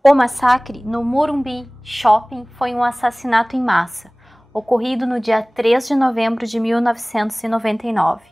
O massacre no Morumbi Shopping foi um assassinato em massa, ocorrido no dia 3 de novembro de 1999,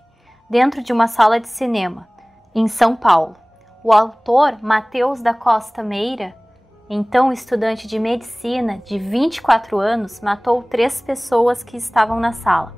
dentro de uma sala de cinema, em São Paulo. O autor, Mateus da Costa Meira, então estudante de medicina de 24 anos, matou três pessoas que estavam na sala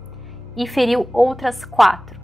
e feriu outras quatro.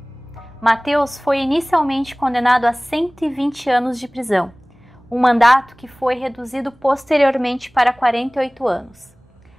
Mateus foi inicialmente condenado a 120 anos de prisão um mandato que foi reduzido posteriormente para 48 anos.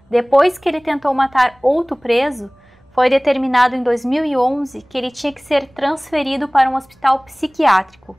Depois que ele tentou matar outro preso, foi determinado em 2011 que ele tinha que ser transferido para um hospital psiquiátrico,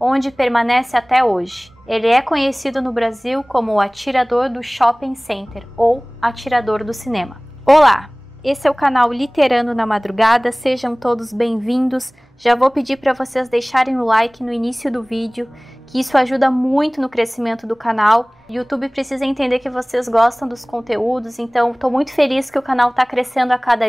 onde permanece até hoje. Ele é conhecido no Brasil como o atirador do shopping center ou atirador do cinema. Olá, esse é o canal Literando na Madrugada, sejam todos bem-vindos. Já vou pedir para vocês deixarem o like no início do vídeo que isso ajuda muito no crescimento do canal. O YouTube precisa entender que vocês gostam dos conteúdos, então estou muito feliz que o canal está crescendo a cada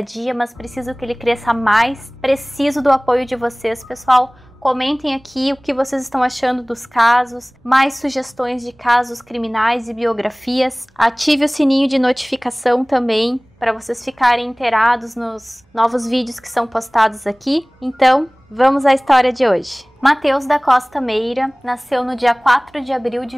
dia, mas preciso que ele cresça mais. Preciso do apoio de vocês, pessoal. Comentem aqui o que vocês estão achando dos casos, mais sugestões de casos criminais e biografias. Ative o sininho de notificação também para vocês ficarem inteirados nos novos vídeos que são postados aqui. Então, vamos à história de hoje. Mateus da Costa Meira nasceu no dia 4 de abril de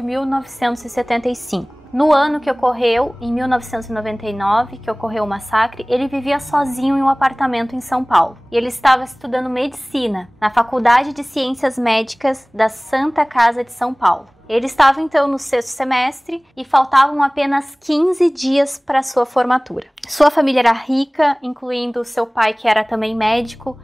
1975. No ano que ocorreu, em 1999, que ocorreu o massacre, ele vivia sozinho em um apartamento em São Paulo. E ele estava estudando medicina na Faculdade de Ciências Médicas da Santa Casa de São Paulo. Ele estava então no sexto semestre e faltavam apenas 15 dias para sua formatura. Sua família era rica, incluindo seu pai, que era também médico.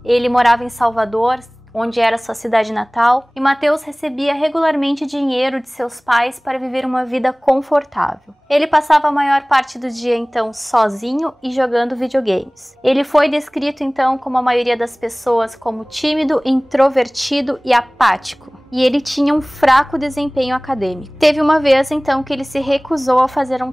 Ele morava em Salvador, onde era sua cidade natal, e Mateus recebia regularmente dinheiro de seus pais para viver uma vida confortável. Ele passava a maior parte do dia então sozinho e jogando videogames. Ele foi descrito então como a maioria das pessoas como tímido, introvertido e apático e ele tinha um fraco desempenho acadêmico. Teve uma vez então que ele se recusou a fazer um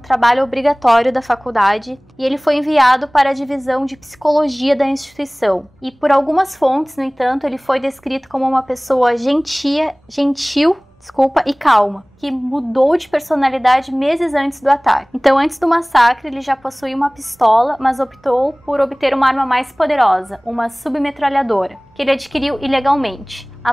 trabalho obrigatório da faculdade e ele foi enviado para a divisão de psicologia da instituição. E por algumas fontes, no entanto, ele foi descrito como uma pessoa gentia, gentil desculpa, e calma, que mudou de personalidade meses antes do ataque. Então, antes do massacre, ele já possuía uma pistola, mas optou por obter uma arma mais poderosa, uma submetralhadora, que ele adquiriu ilegalmente. A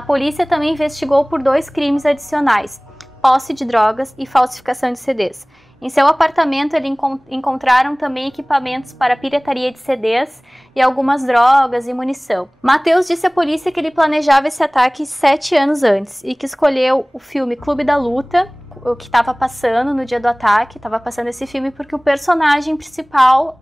polícia também investigou por dois crimes adicionais: posse de drogas e falsificação de CDs. Em seu apartamento, ele encontraram também equipamentos para pirataria de CDs e algumas drogas e munição. Mateus disse à polícia que ele planejava esse ataque sete anos antes e que escolheu o filme Clube da Luta o que estava passando no dia do ataque, estava passando esse filme porque o personagem principal,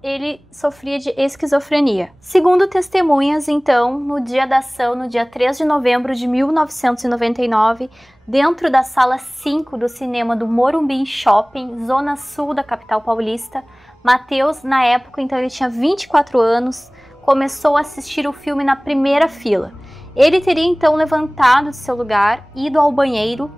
ele sofria de esquizofrenia. Segundo testemunhas, então, no dia da ação, no dia 3 de novembro de 1999, dentro da sala 5 do cinema do Morumbi Shopping, zona sul da capital paulista, Matheus, na época, então ele tinha 24 anos, começou a assistir o filme na primeira fila. Ele teria então levantado de seu lugar, ido ao banheiro,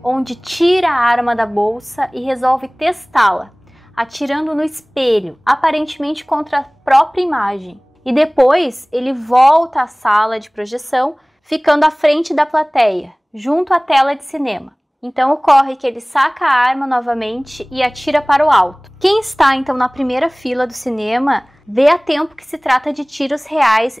onde tira a arma da bolsa e resolve testá-la, atirando no espelho, aparentemente contra a própria imagem. E depois ele volta à sala de projeção, ficando à frente da plateia, junto à tela de cinema. Então ocorre que ele saca a arma novamente e atira para o alto. Quem está então na primeira fila do cinema vê a tempo que se trata de tiros reais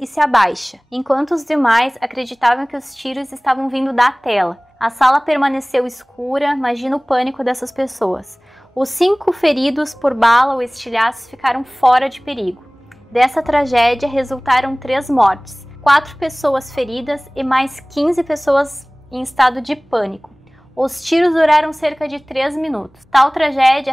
e se abaixa, enquanto os demais acreditavam que os tiros estavam vindo da tela. A sala permaneceu escura, imagina o pânico dessas pessoas. Os cinco feridos por bala ou estilhaços ficaram fora de perigo. Dessa tragédia resultaram três mortes, quatro pessoas feridas e mais 15 pessoas em estado de pânico. Os tiros duraram cerca de 3 minutos. Tal tragédia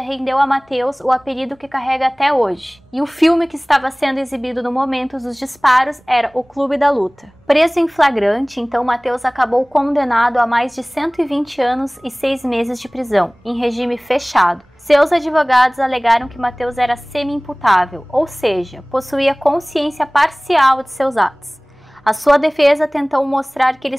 rendeu a Mateus o apelido que carrega até hoje. E o filme que estava sendo exibido no momento dos disparos era O Clube da Luta. Preso em flagrante, então Mateus acabou condenado a mais de 120 anos e 6 meses de prisão, em regime fechado. Seus advogados alegaram que Mateus era semi-imputável, ou seja, possuía consciência parcial de seus atos. A sua defesa tentou mostrar que ele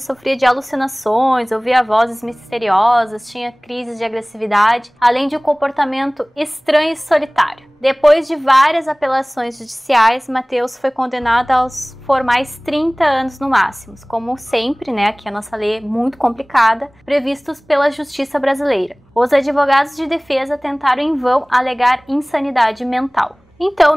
sofria de alucinações, ouvia vozes misteriosas, tinha crises de agressividade, além de um comportamento estranho e solitário. Depois de várias apelações judiciais, Mateus foi condenado aos formais 30 anos no máximo, como sempre, né, aqui a nossa lei é muito complicada, previstos pela justiça brasileira. Os advogados de defesa tentaram em vão alegar insanidade mental. Então,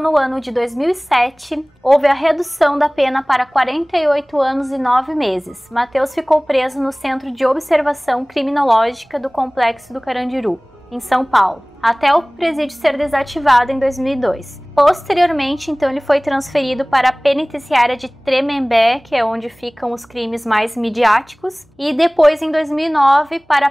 no ano de 2007, houve a redução da pena para 48 anos e 9 meses. Mateus ficou preso no Centro de Observação Criminológica do Complexo do Carandiru, em São Paulo, até o presídio ser desativado em 2002. Posteriormente, então, ele foi transferido para a penitenciária de Tremembé, que é onde ficam os crimes mais midiáticos, e depois, em 2009, para a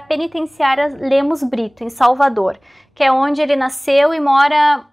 penitenciária Lemos Brito, em Salvador, que é onde ele nasceu e mora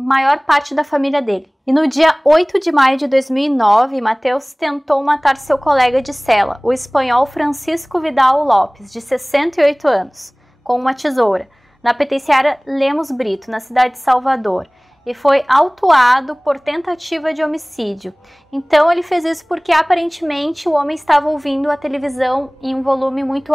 maior parte da família dele. E no dia 8 de maio de 2009, Mateus tentou matar seu colega de cela, o espanhol Francisco Vidal Lopes, de 68 anos, com uma tesoura, na penitenciária Lemos Brito, na cidade de Salvador, e foi autuado por tentativa de homicídio. Então ele fez isso porque aparentemente o homem estava ouvindo a televisão em um volume muito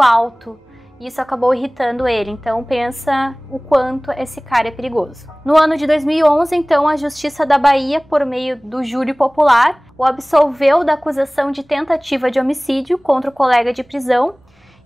alto isso acabou irritando ele, então pensa o quanto esse cara é perigoso. No ano de 2011, então, a Justiça da Bahia, por meio do júri popular, o absolveu da acusação de tentativa de homicídio contra o colega de prisão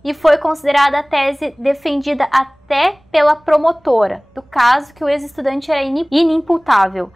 e foi considerada a tese defendida até pela promotora do caso que o ex-estudante era inimputável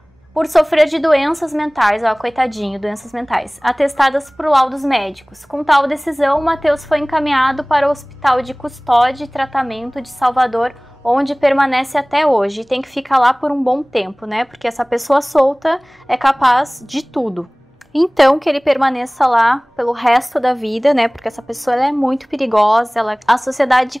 por sofrer de doenças mentais, ó, coitadinho, doenças mentais, atestadas por laudos médicos. Com tal decisão, Mateus foi encaminhado para o Hospital de Custódia e Tratamento de Salvador, onde permanece até hoje. E tem que ficar lá por um bom tempo, né? Porque essa pessoa solta é capaz de tudo. Então, que ele permaneça lá pelo resto da vida, né? Porque essa pessoa é muito perigosa, ela, a sociedade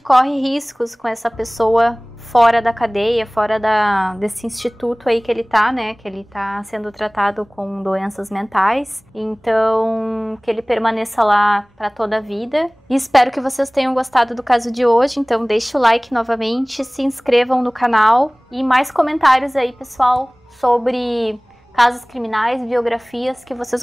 corre riscos com essa pessoa fora da cadeia, fora da, desse instituto aí que ele tá, né? Que ele tá sendo tratado com doenças mentais. Então, que ele permaneça lá para toda a vida. E espero que vocês tenham gostado do caso de hoje. Então, deixe o like novamente, se inscrevam no canal e mais comentários aí, pessoal, sobre casos criminais, biografias que vocês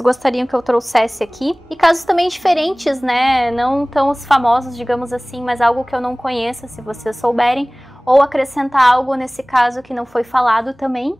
gostariam que eu trouxesse aqui. E casos também diferentes, né? Não tão os famosos, digamos assim, mas algo que eu não conheça, se vocês souberem. Ou acrescentar algo nesse caso que não foi falado também.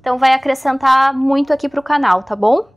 Então vai acrescentar muito aqui para o canal, tá bom?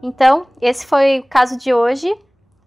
Então, esse foi o caso de hoje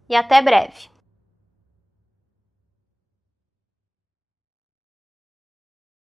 e até breve.